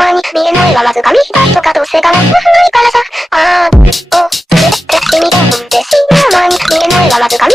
前に見えないはわずかに左とかどうせがもうないからさあーおと連れて君だもんです間にくびないはわずかに